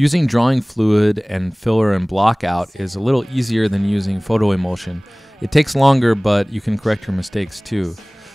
Using drawing fluid and filler and block out is a little easier than using photo emulsion. It takes longer, but you can correct your mistakes too.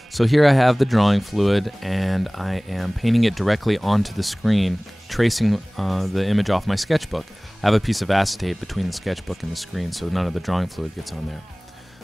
So here I have the drawing fluid and I am painting it directly onto the screen, tracing uh, the image off my sketchbook. I have a piece of acetate between the sketchbook and the screen so none of the drawing fluid gets on there.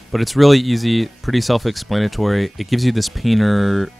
But it's really easy, pretty self-explanatory. It gives you this painterly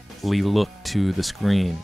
look to the screen,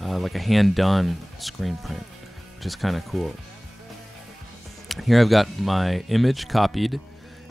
uh, like a hand-done screen print which is kind of cool. Here I've got my image copied,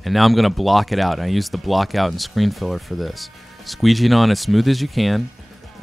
and now I'm going to block it out. I use the block out and screen filler for this. Squeegee it on as smooth as you can,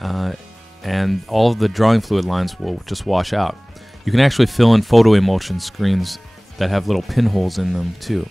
uh, and all of the drawing fluid lines will just wash out. You can actually fill in photo emulsion screens that have little pinholes in them too.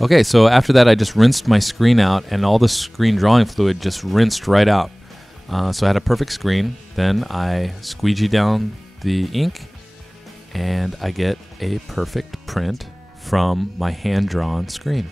Okay, so after that I just rinsed my screen out and all the screen drawing fluid just rinsed right out. Uh, so I had a perfect screen. Then I squeegee down the ink and I get a perfect print from my hand drawn screen.